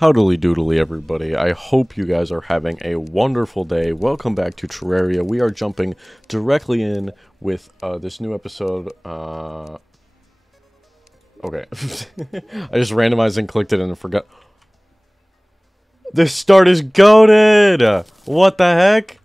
Howdily doodly, everybody. I hope you guys are having a wonderful day. Welcome back to Terraria. We are jumping directly in with uh, this new episode. Uh... Okay. I just randomized and clicked it and forgot. This start is goaded! What the heck?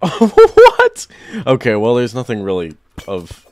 what? Okay, well, there's nothing really of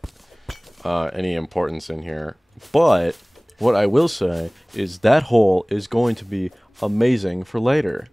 uh, any importance in here. But what I will say is that hole is going to be amazing for later.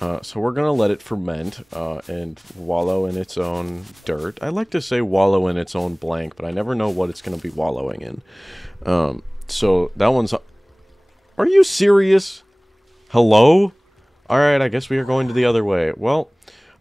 Uh, so we're going to let it ferment uh, and wallow in its own dirt. I like to say wallow in its own blank, but I never know what it's going to be wallowing in. Um, so that one's... Are you serious? Hello? Alright, I guess we are going to the other way. Well,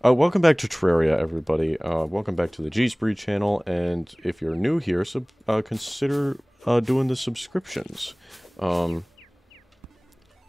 uh, welcome back to Terraria, everybody. Uh, welcome back to the G-Spree channel, and if you're new here, so uh, consider uh, doing the subscriptions. Um,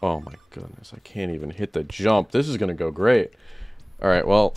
oh my goodness, I can't even hit the jump. This is going to go great. Alright, well,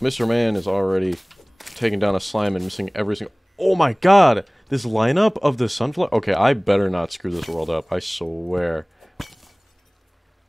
Mr. Man is already taking down a slime and missing every single... Oh my god! This lineup of the sunflower... Okay, I better not screw this world up. I swear.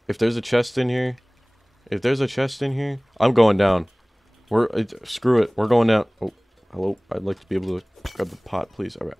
If there's a chest in here... If there's a chest in here, I'm going down. We're... Uh, screw it. We're going down. Oh, hello. I'd like to be able to grab the pot, please. Alright.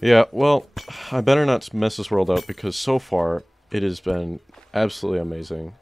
Yeah, well, I better not mess this world up because so far it has been absolutely amazing.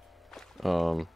Um,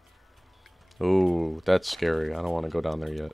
oh, that's scary. I don't want to go down there yet.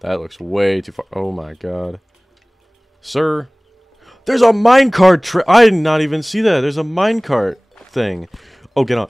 That looks way too far. Oh my god. Sir, there's a minecart tri- I did not even see that. There's a minecart thing. Oh, get on.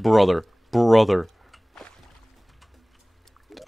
Brother, brother.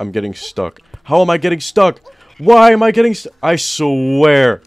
I'm getting stuck. How am I getting stuck? Why am I getting I swear.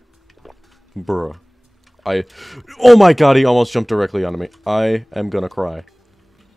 Bruh. I... Oh my god, he almost jumped directly onto me. I am gonna cry.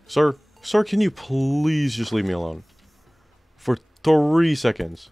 Sir, sir, can you please just leave me alone? For three seconds.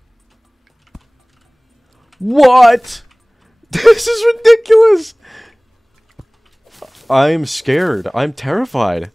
What? This is ridiculous! I'm scared. I'm terrified.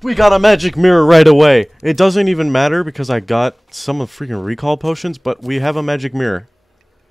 We got a magic mirror right away. It doesn't even matter because I got some of freaking recall potions, but we have a magic mirror.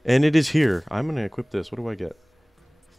And it is here. I'm going to equip this. What do I get?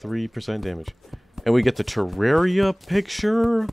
3% damage. And we get the Terraria picture.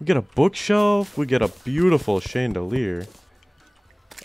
We get a bookshelf. We get a beautiful chandelier.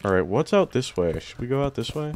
Alright, what's out this way? Should we go out this way?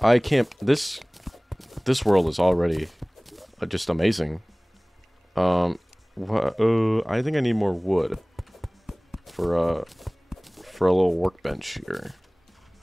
I can't... This... This world is already uh, just amazing. Um, what, uh, I think I need more wood for, uh, for a little workbench here.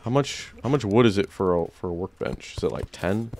How much how much wood is it for a, for a workbench? Is it like 10?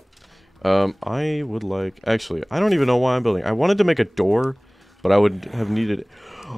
Um, I would like... Actually, I don't even know why I'm building. I wanted to make a door, but I would have needed... It.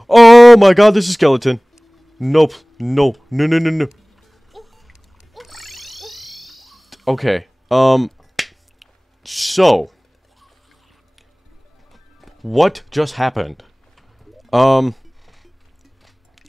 Oh my god, this is skeleton. Nope. No. No, no, no, no. Okay. Um... So... What just happened? Um...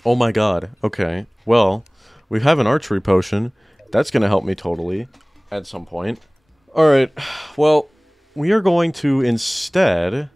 Oh my god. Okay. Well... We have an archery potion. That's going to help me totally at some point. Alright, well, we are going to instead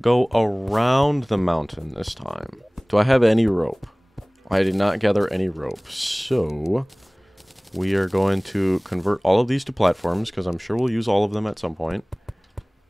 go around the mountain this time. Do I have any rope? I did not gather any rope, so we are going to convert all of these to platforms because I'm sure we'll use all of them at some point.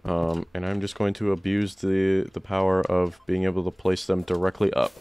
Um, and I'm just going to abuse the, the power of being able to place them directly up.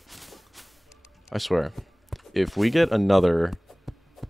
I swear if we get another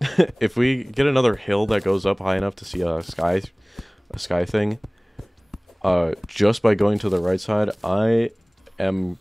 if we get another hill that goes up high enough to see a sky a sky thing uh just by going to the right side I am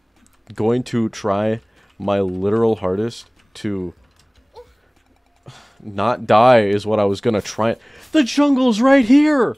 going to try my literal hardest to not die is what I was gonna try. The jungle's right here!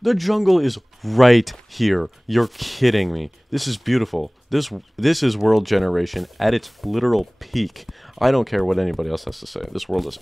The jungle is right here. You're kidding me. This is beautiful. This this is world generation at its literal peak I don't care what anybody else has to say. This world is,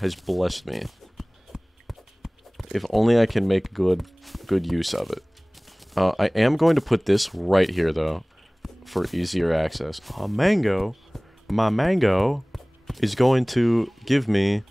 has blessed me. If only I can make good good use of it. Uh, I am going to put this right here, though, for easier access. A mango, my mango, is going to give me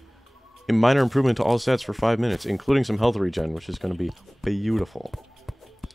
a minor improvement to all stats for 5 minutes, including some health regen, which is going to be beautiful.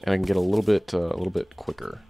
And I can get a little bit, uh, a little bit quicker.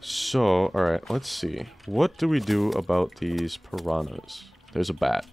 So, alright, let's see. What do we do about these piranhas? There's a bat.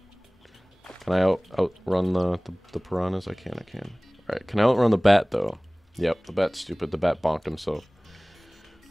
Can I out outrun the, the, the piranhas? I can, I can. Alright, can I outrun the bat, though? Yep, the bat's stupid. The bat bonked himself.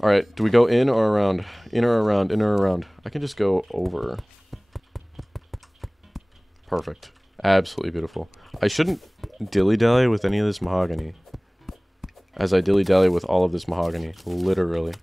Alright, do we go in or around? In or around, in or around. I can just go over. Perfect. Absolutely beautiful. I shouldn't dilly-dally with any of this mahogany. As I dilly-dally with all of this mahogany. Literally.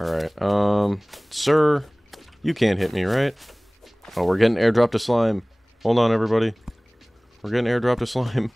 Alright, um... Sir, you can't hit me, right? Oh, we're getting airdropped to slime. Hold on, everybody. We're getting airdropped to slime.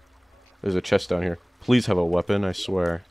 There's a chest down here. Please have a weapon, I swear.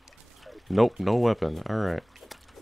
Nope, no weapon. Alright.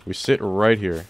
We sit right here.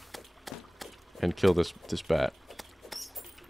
And kill this, this bat.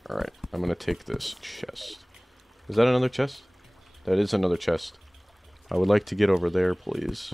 Alright, I'm gonna take this chest. Is that another chest? That is another chest. I would like to get over there, please.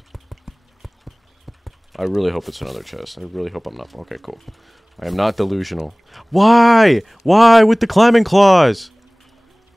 I really hope it's another chest. I really hope I'm not. Okay, cool. I am not delusional. Why? Why with the climbing claws?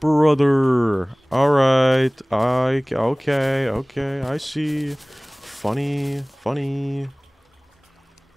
Brother. Alright. I, okay, okay. I see. Funny, funny.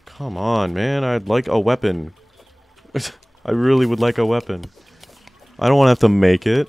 Come on, man. I'd like a weapon. I really would like a weapon. I don't want to have to make it.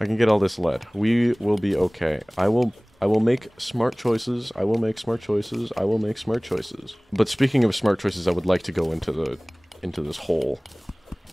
I can get all this lead. We will be okay. I will I will make smart choices. I will make smart choices. I will make smart choices. But speaking of smart choices, I would like to go into the into this hole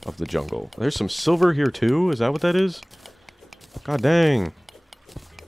of the jungle. There's some silver here too. Is that what that is? God dang.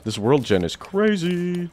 This world gen is crazy.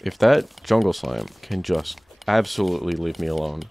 If that jungle slime can just absolutely leave me alone,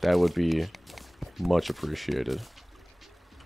that would be much appreciated.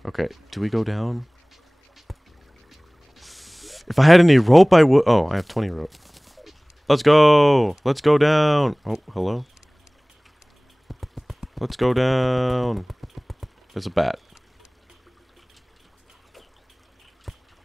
Okay, do we go down? If I had any rope, I would... Oh, I have 20 rope. Let's go! Let's go down! Oh, hello? Let's go down. There's a bat.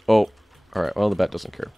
Oh, alright. Well, the bat doesn't care.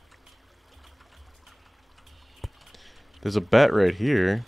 There's a bat right here.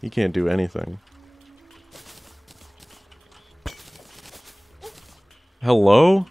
He can't do anything. Hello?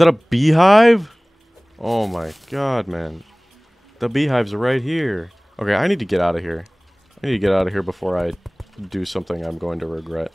That a beehive? Oh my god, man. The beehives are right here. Okay, I need to get out of here. I need to get out of here before I do something I'm going to regret.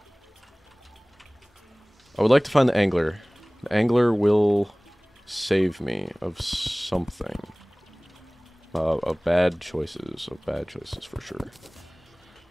I would like to find the angler. The angler will save me of something. Uh, of bad choices. Of bad choices, for sure.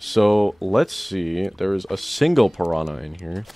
So, let's see. There is a single piranha in here.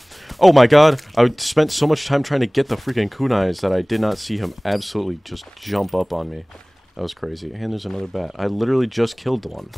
Oh my god! I spent so much time trying to get the freaking kunais that I did not see him absolutely just jump up on me. That was crazy. And there's another bat. I literally just killed the one.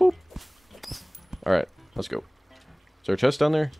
Boop. Alright, let's go. Is there a chest down there?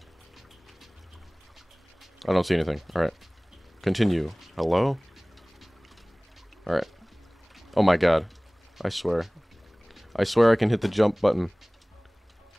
I don't see anything. Alright. Continue. Hello? Alright. Oh my god. I swear. I swear I can hit the jump button.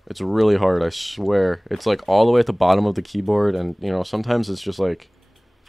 It's really hard, I swear. It's like all the way at the bottom of the keyboard and, you know, sometimes it's just like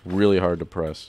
really hard to press.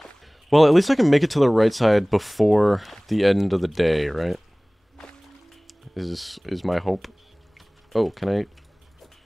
Well, at least I can make it to the right side before the end of the day, right? Is is my hope. Oh, can I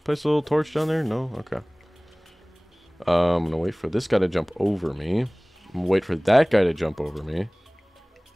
place a little torch down there? No? Okay. Uh, I'm gonna wait for this guy to jump over me. I'm gonna wait for that guy to jump over me.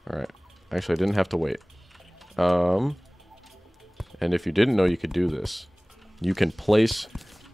Alright. Actually, I didn't have to wait. Um, and if you didn't know you could do this, you can place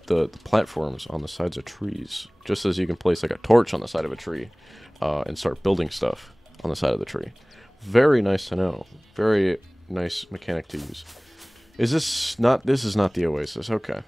the, the platforms on the sides of trees, just as you can place like a torch on the side of a tree uh, and start building stuff on the side of the tree. Very nice to know. Very nice mechanic to use. Is this not, this is not the oasis, okay.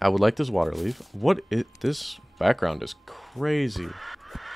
I would like this water leaf. What is, this background is crazy.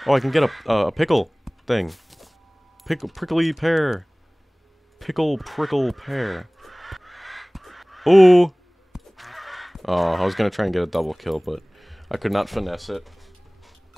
Oh, I can get a, uh, a pickle thing. Pickle, prickly pear. Pickle, prickle, pear. Oh! Oh, I was gonna try and get a double kill, but I could not finesse it.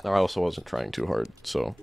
I also wasn't trying too hard, so...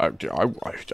I, I,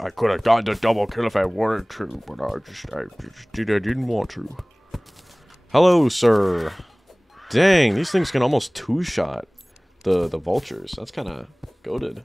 I could have gotten the double kill if I wanted to, but I just, I just did, I didn't want to. Hello, sir. Dang, these things can almost two-shot the, the vultures. That's kind of goaded.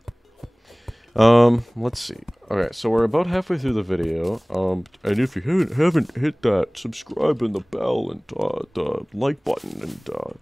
Um, let's see. Okay, so we're about halfway through the video. Um, and if you haven't, haven't hit that subscribe and the bell and uh, the like button and uh,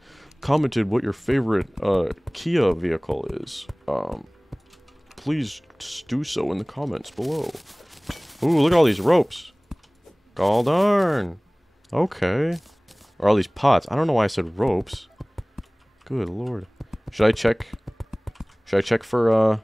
commented what your favorite uh, Kia vehicle is, um, please do so in the comments below. Ooh, look at all these ropes. Gall darn. Okay. Or all these pots. I don't know why I said ropes. Good lord. Should I check? Should I check for, uh,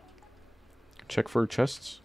check for chests?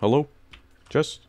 Hello? Chest?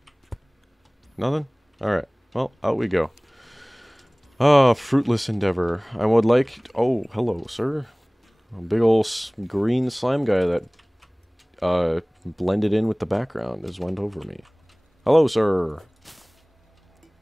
Nothing? Alright. Well, out we go. Ah, fruitless endeavor. I would like... Oh, hello, sir. A big old green slime guy that uh, blended in with the background has went over me. Hello, sir.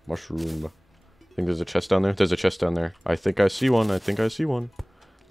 Mushroom. I think there's a chest down there. There's a chest down there. I think I see one. I think I see one.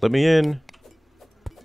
Let me in.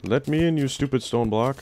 Let me in, you stupid stone block.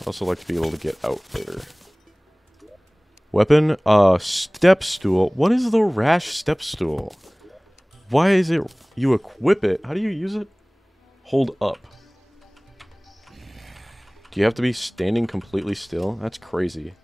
I also like to be able to get out later. Weapon, uh, step stool. What is the rash step stool? Why is it, you equip it? How do you use it? Hold up. Do you have to be standing completely still? That's crazy.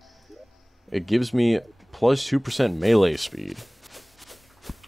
It gives me plus 2% melee speed.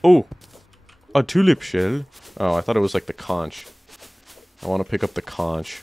Oh, a tulip shell. Oh, I thought it was like the conch. I want to pick up the conch.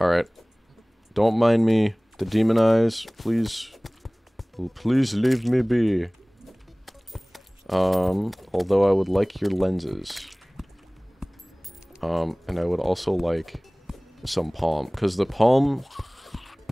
Alright. Don't mind me. The demon eyes. Please. Please leave me be. Um, although I would like your lenses. Um, and I would also like some palm. Because the palm...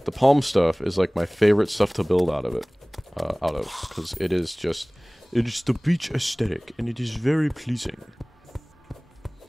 The palm stuff is like my favorite stuff to build out of it. Uh, out of. Because it is just... It is the beach aesthetic. And it is very pleasing.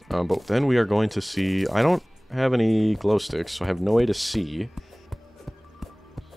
Um, but then we are going to see... I don't have any glow sticks, so I have no way to see.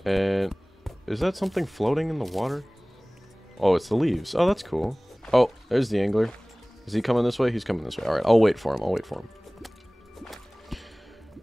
And... Is that something floating in the water? Oh, it's the leaves. Oh, that's cool. Oh, there's the angler. Is he coming this way? He's coming this way. Alright, I'll wait for him. I'll wait for him.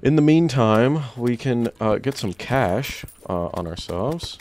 In the meantime, we can uh, get some cash uh, on ourselves.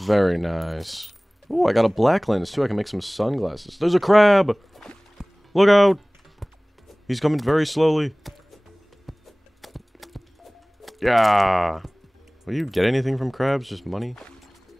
Very nice. Oh, I got a black lens, too. I can make some sunglasses. There's a crab! Look out! He's coming very slowly. Yeah! Will you get anything from crabs? Just money?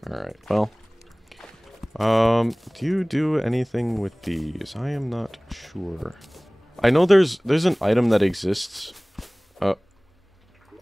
Alright, well. Um, do you do anything with these? I am not sure. I know there's there's an item that exists. Uh,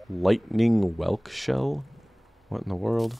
lightning whelk shell? What in the world?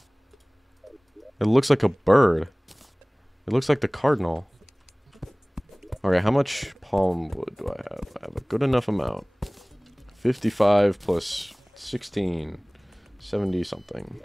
It looks like a bird. It looks like the cardinal. Alright, how much palm wood do I have? I have a good enough amount. 55 plus 16. 70 something.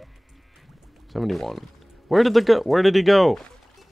71. Where did the go? Where did he go?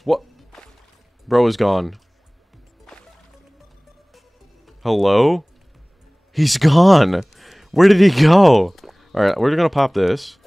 What? Bro is gone. Hello? He's gone. Where did he go? Alright, we're gonna pop this.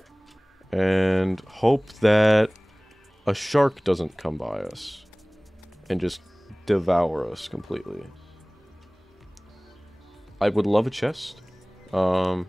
And hope that a shark doesn't come by us. And just devour us completely. I would love a chest. Um,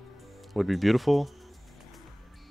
would be beautiful.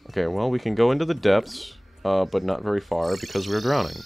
Okay, well, we can go into the depths, uh, but not very far because we're drowning.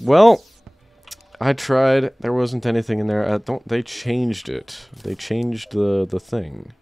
Well, I tried. There wasn't anything in there. I don't. They changed it. They changed the the thing.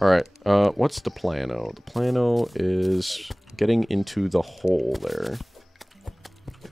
All right. Uh, what's the plano? The plano is getting into the hole there.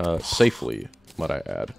Uh, safely, might I add,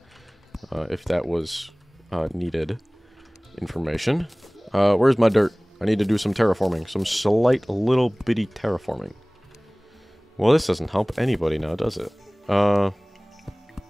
uh, if that was uh, needed information. Uh, where's my dirt? I need to do some terraforming. Some slight little bitty terraforming. Well, this doesn't help anybody now, does it? Uh,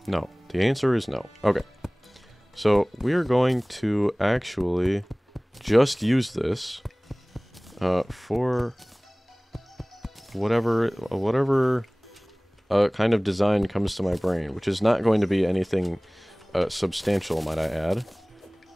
no. The answer is no. Okay. So, we are going to actually just use this uh, for whatever, whatever uh, kind of design comes to my brain, which is not going to be anything uh, substantial, might I add.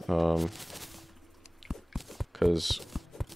Um, because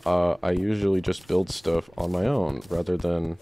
uh, I usually just build stuff on my own, rather than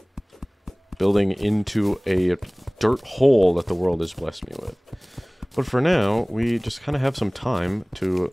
building into a dirt hole that the world has blessed me with. But for now, we just kind of have some time to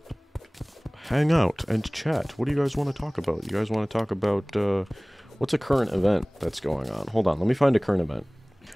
hang out and chat. What do you guys want to talk about? You guys want to talk about, uh, what's a current event that's going on? Hold on, let me find a current event.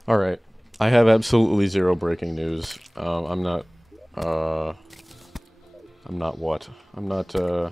Alright, I have absolutely zero breaking news. Um, I'm not, uh, I'm not what? I'm not, uh,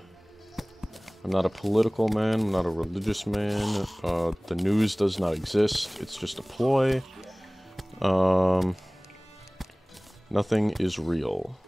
I'm not a political man, I'm not a religious man, uh, the news does not exist, it's just a ploy. Um, nothing is real.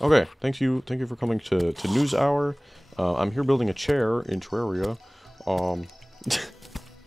Okay, thank you, thank you for coming to, to News Hour. Uh, I'm here building a chair in Terraria. Um,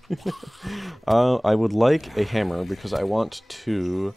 uh, I would like a hammer because I want to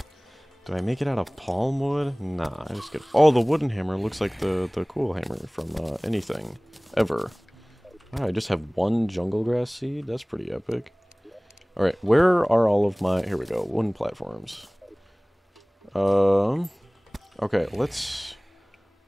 Did I make it out of palm wood? Nah, I just get... Oh, the wooden hammer looks like the, the cool hammer from uh, anything. Ever. I just have one jungle grass seed? That's pretty epic. Alright, where are all of my... Here we go. Wooden platforms. Um... Okay, let's...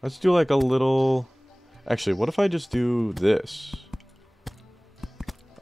Let's do like a little... Actually, what if I just do this?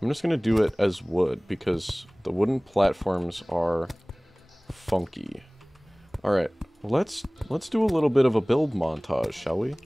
I'm just gonna do it as wood, because the wooden platforms are funky. Alright, let's let's do a little bit of a build montage, shall we?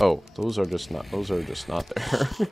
Oh, those are just not those are just not there.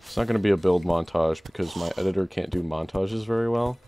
it's not going to be a build montage because my editor can't do montages very well.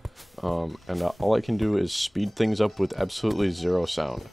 Um, and uh, all I can do is speed things up with absolutely zero sound.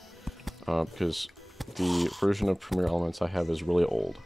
Uh, because the version of Premiere Elements I have is really old.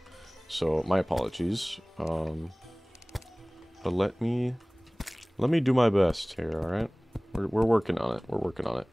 So, my apologies. Um, but let me... Let me do my best here, alright? We're, we're working on it. We're working on it.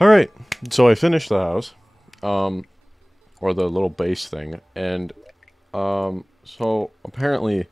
Alright, so I finished the house. Um, or the little base thing. And um, so apparently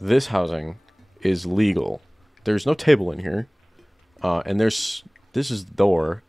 this housing is legal. There's no table in here. Uh, and there's this is the door.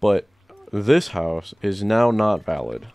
But this house is now not valid.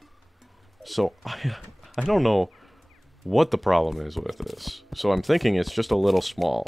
So I I don't know what the problem is with this. So I'm thinking it's just a little small.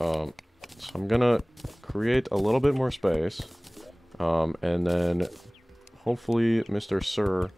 Um, so I'm gonna create a little bit more space. Um, and then hopefully Mr. Sir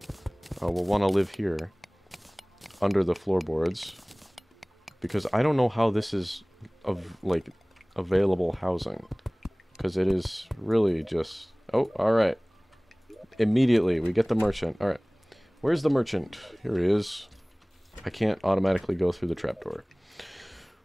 uh, will want to live here under the floorboards because I don't know how this is of like available housing because it is really just oh all right immediately we get the merchant all right where's the merchant here he is I can't automatically go through the trapdoor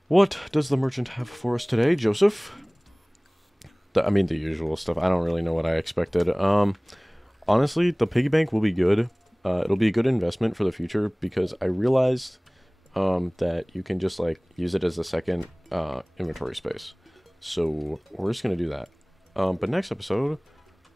what does the merchant have for us today Joseph the, I mean the usual stuff I don't really know what I expected um honestly, the piggy bank will be good. Uh, it'll be a good investment for the future because I realized um, that you can just like use it as a second uh, inventory space. So we're just gonna do that. Um, but next episode,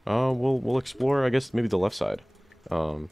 uh, we'll we'll explore I guess maybe the left side, um,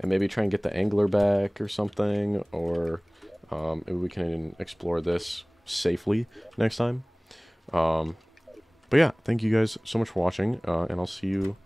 and maybe try and get the angler back or something, or um, we can explore this safely next time. Um, but yeah, thank you guys so much for watching, uh, and I'll see you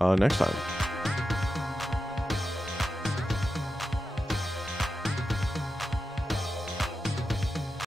uh, next time.